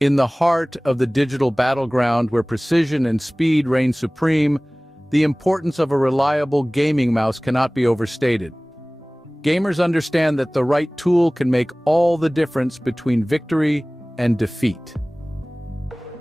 In the heart of the digital battleground where precision and speed reign supreme, the importance of a reliable gaming mouse cannot be overstated. Gamers understand that the right tool can make all the difference between victory and defeat.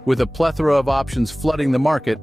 With a plethora of options flooding the market,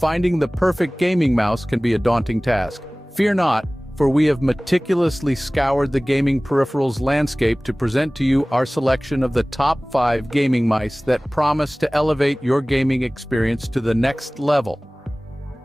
finding the perfect gaming mouse can be a daunting task. Fear not, for we have meticulously scoured the gaming peripherals landscape to present to you our selection of the top 5 gaming mice that promise to elevate your gaming experience to the next level.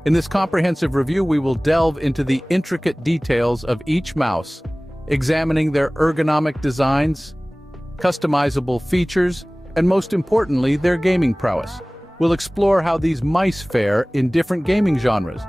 In this comprehensive review we will delve into the intricate details of each mouse, examining their ergonomic designs, customizable features, and most importantly, their gaming prowess. We'll explore how these mice fare in different gaming genres,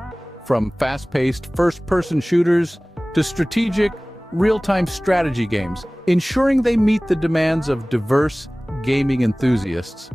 from fast-paced first-person shooters to strategic, real-time strategy games, ensuring they meet the demands of diverse gaming enthusiasts.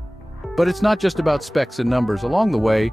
But it's not just about specs and numbers. Along the way,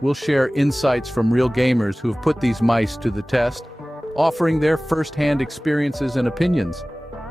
we'll share insights from real gamers who have put these mice to the test, offering their first-hand experiences and opinions.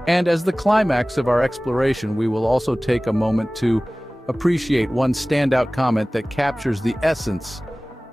And as the climax of our exploration, we will also take a moment to appreciate one standout comment that captures the essence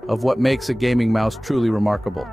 of what makes a gaming mouse truly remarkable.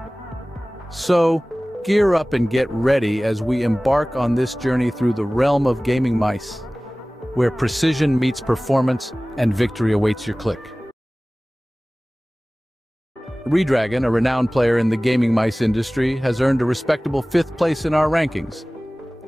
So, gear up and get ready as we embark on this journey through the realm of gaming mice, where precision meets performance and victory awaits your click. Redragon, a renowned player in the gaming mice industry, has earned a respectable fifth place in our rankings,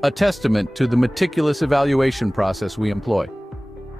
a testament to the meticulous evaluation process we employ.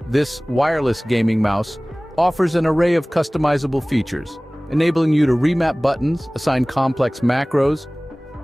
This wireless gaming mouse offers an array of customizable features, enabling you to remap buttons, assign complex macros,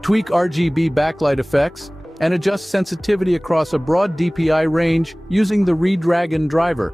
tweak RGB backlight effects, and adjust sensitivity across a broad DPI range using the Redragon driver.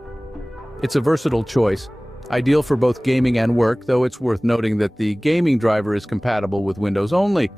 It's a versatile choice, ideal for both gaming and work, though it's worth noting that the gaming driver is compatible with Windows only.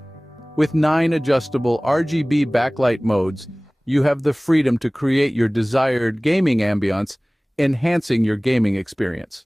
With nine adjustable RGB backlight modes, you have the freedom to create your desired gaming ambiance enhancing your gaming experience.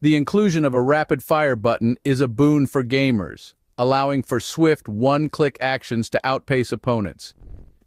The inclusion of a rapid-fire button is a boon for gamers, allowing for swift one-click actions to outpace opponents.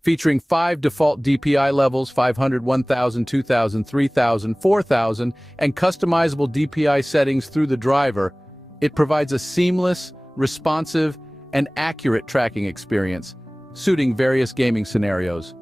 Featuring five default DPI levels, 500, 1000, 2000, 3000, 4000, and customizable DPI settings through the driver, it provides a seamless, responsive, and accurate tracking experience, suiting various gaming scenarios.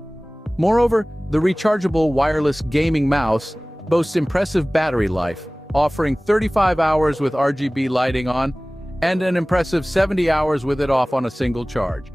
Moreover, the rechargeable wireless gaming mouse boasts impressive battery life, offering 35 hours with RGB lighting on and an impressive 70 hours with it off on a single charge,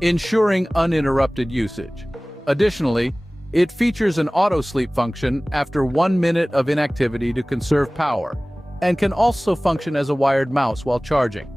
ensuring uninterrupted usage. Additionally, it features an auto-sleep function after one minute of inactivity to conserve power, and can also function as a wired mouse while charging.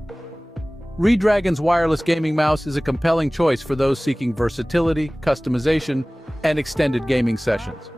Redragon's wireless gaming mouse is a compelling choice for those seeking versatility, customization, and extended gaming sessions.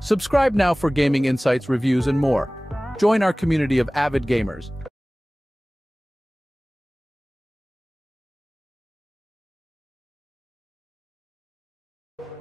Subscribe now for gaming insights, reviews, and more. Join our community of avid gamers.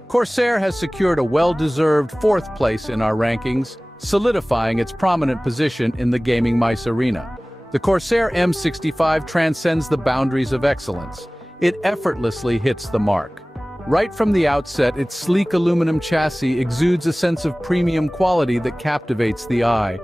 Corsair has secured a well-deserved fourth place in our rankings, solidifying its prominent position in the gaming mice arena. The Corsair M65 transcends the boundaries of excellence. It effortlessly hits the mark. Right from the outset, its sleek aluminum chassis exudes a sense of premium quality that captivates the eye.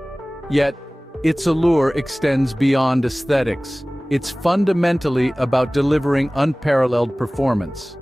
Yet, its allure extends beyond aesthetics. It's fundamentally about delivering unparalleled performance.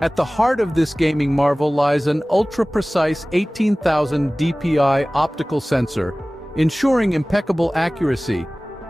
At the heart of this gaming marvel lies an ultra-precise 18,000 dpi optical sensor, ensuring impeccable accuracy,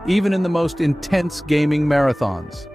even in the most intense gaming marathons.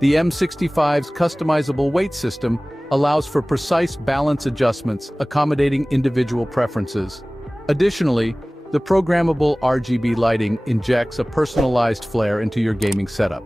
The M65's customizable weight system allows for precise balance adjustments accommodating individual preferences. Additionally, the programmable RGB lighting injects a personalized flair into your gaming setup.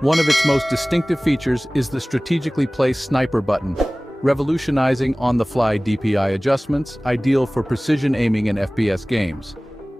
One of its most distinctive features is the strategically placed sniper button, revolutionizing on-the-fly DPI adjustments, ideal for precision aiming in FPS games.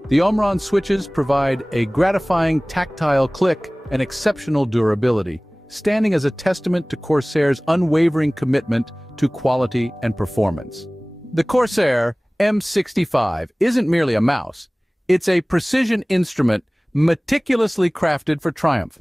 The Omron switches provide a gratifying tactile click and exceptional durability, standing as a testament to Corsair's unwavering commitment to quality and performance. The Corsair M65 isn't merely a mouse, it's a precision instrument meticulously crafted for triumph.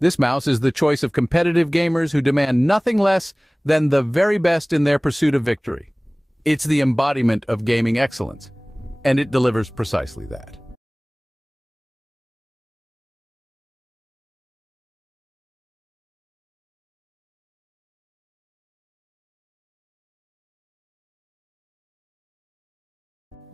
This mouse is the choice of competitive gamers who demand nothing less than the very best in their pursuit of victory. It's the embodiment of gaming excellence. And it delivers precisely that.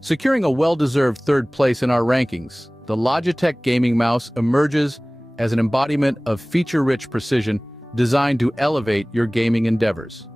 Securing a well-deserved third place in our rankings, the Logitech gaming mouse emerges as an embodiment of feature-rich precision designed to elevate your gaming endeavors.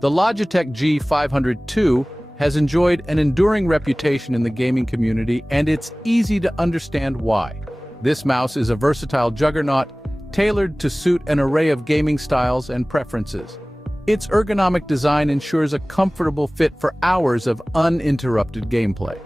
The Logitech G502 has enjoyed an enduring reputation in the gaming community and it's easy to understand why. This mouse is a versatile juggernaut tailored to suit an array of gaming styles and preferences. Its ergonomic design ensures a comfortable fit for hours of uninterrupted gameplay.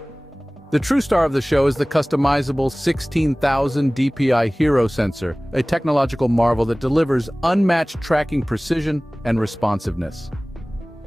The true star of the show is the customizable 16,000 DPI Hero sensor, a technological marvel that delivers unmatched tracking precision and responsiveness.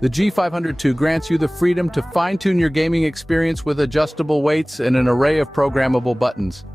The G502 grants you the freedom to fine-tune your gaming experience with adjustable weights and an array of programmable buttons.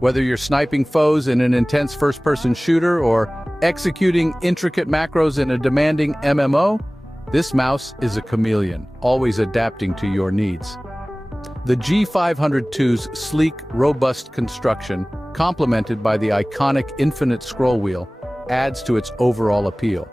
Whether you're sniping foes in an intense first-person shooter or executing intricate macros in a demanding MMO, this mouse is a chameleon, always adapting to your needs. The G502's sleek, robust construction, complemented by the iconic infinite scroll wheel, adds to its overall appeal.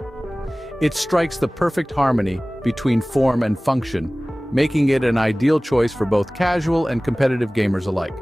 It strikes the perfect harmony between form and function, making it an ideal choice for both casual and competitive gamers alike.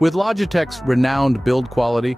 With Logitech's renowned build quality,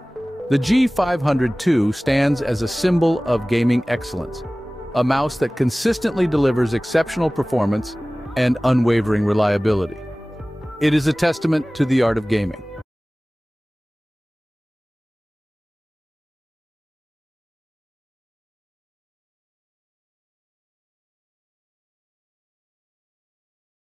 the G502 stands as a symbol of gaming excellence, a mouse that consistently delivers exceptional performance and unwavering reliability. It is a testament to the art of gaming.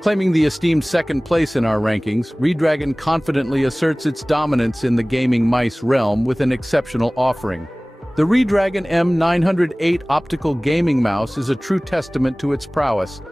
Claiming the esteemed second place in our rankings, Redragon confidently asserts its dominance in the gaming mice realm with an exceptional offering. The Redragon M908 optical gaming mouse is a true testament to its prowess,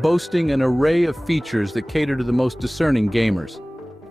boasting an array of features that cater to the most discerning gamers.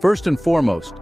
First and foremost,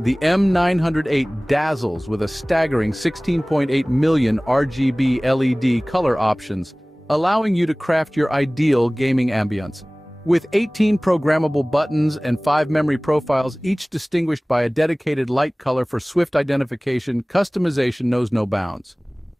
the M908 dazzles with a staggering 16.8 million RGB LED color options, allowing you to craft your ideal gaming ambience. With 18 programmable buttons and 5 memory profiles, each distinguished by a dedicated light color for swift identification, customization knows no bounds.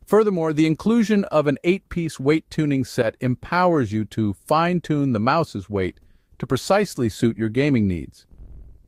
Furthermore, the inclusion of an 8-piece weight tuning set empowers you to fine-tune the mouse's weight to precisely suit your gaming needs.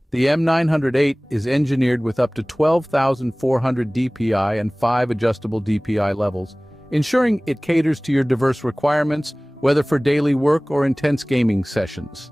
The M908 is engineered with up to 12,400 DPI and 5 adjustable DPI levels, ensuring it caters to your diverse requirements whether for daily work or intense gaming sessions.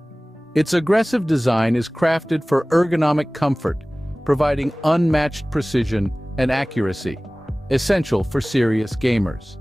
Its aggressive design is crafted for ergonomic comfort, providing unmatched precision and accuracy, essential for serious gamers.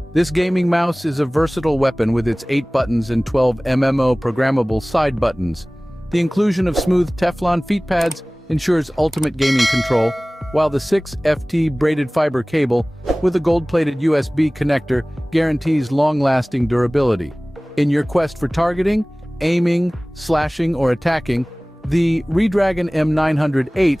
This gaming mouse is a versatile weapon with its 8 buttons and 12 MMO programmable side buttons. The inclusion of smooth Teflon feet pads ensures ultimate gaming control, while the 6FT braided fiber cable with a gold-plated USB connector guarantees long-lasting durability. In your quest for targeting, aiming, slashing, or attacking, the Redragon M908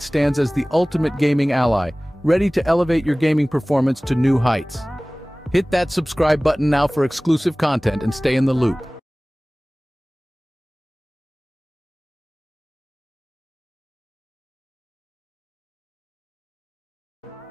stands as the ultimate gaming ally, ready to elevate your gaming performance to new heights. Hit that subscribe button now for exclusive content and stay in the loop.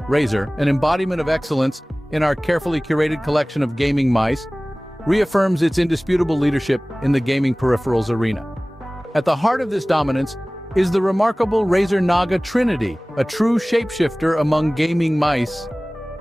Razer, an embodiment of excellence in our carefully curated collection of gaming mice, reaffirms its indisputable leadership in the gaming peripherals arena. At the heart of this dominance is the remarkable Razer Naga Trinity, a true shapeshifter among gaming mice,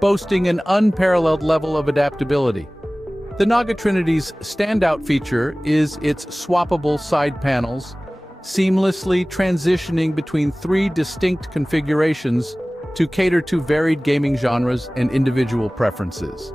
boasting an unparalleled level of adaptability. The Naga Trinity's standout feature is its swappable side panels, seamlessly transitioning between three distinct configurations to cater to varied gaming genres and individual preferences.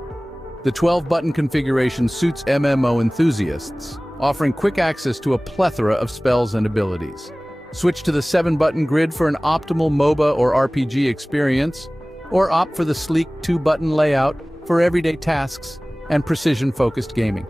The 12-button configuration suits MMO enthusiasts, offering quick access to a plethora of spells and abilities. Switch to the 7-button grid for an optimal MOBA or RPG experience, or opt for the sleek 2-button layout for everyday tasks and precision-focused gaming.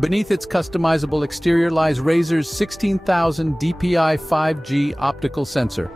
Beneath its customizable exterior lies Razer's 16,000 DPI 5G optical sensor,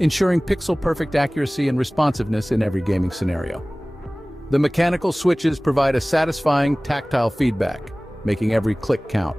ensuring pixel-perfect accuracy and responsiveness in every gaming scenario. The mechanical switches provide a satisfying tactile feedback, making every click count.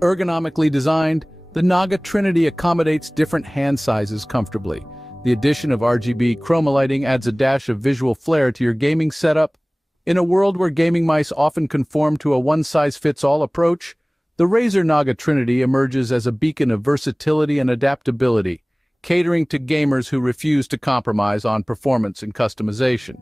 Ergonomically designed, the Naga Trinity accommodates different hand sizes comfortably. The addition of RGB chroma lighting adds a dash of visual flair to your gaming setup. In a world where gaming mice often conform to a one-size-fits-all approach, the Razer Naga Trinity emerges as a beacon of versatility and adaptability, catering to gamers who refuse to compromise on performance and customization.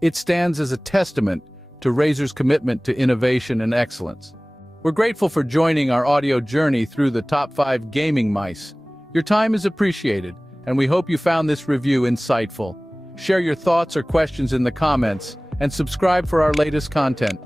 It stands as a testament to Razer's commitment to innovation and excellence. We're grateful for joining our audio journey through the top 5 gaming mice. Your time is appreciated, and we hope you found this review insightful. Share your thoughts or questions in the comments, and subscribe for our latest content.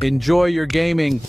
Enjoy your gaming!